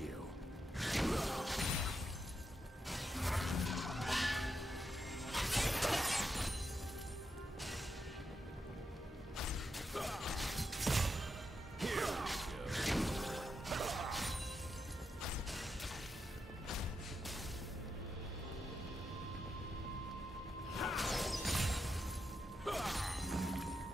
you.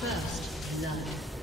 First blood.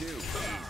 Too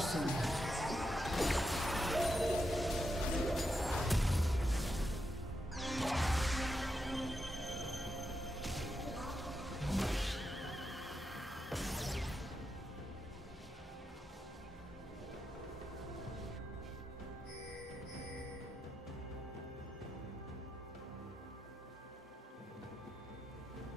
olsun.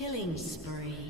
Killing spree.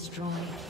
Destroyed.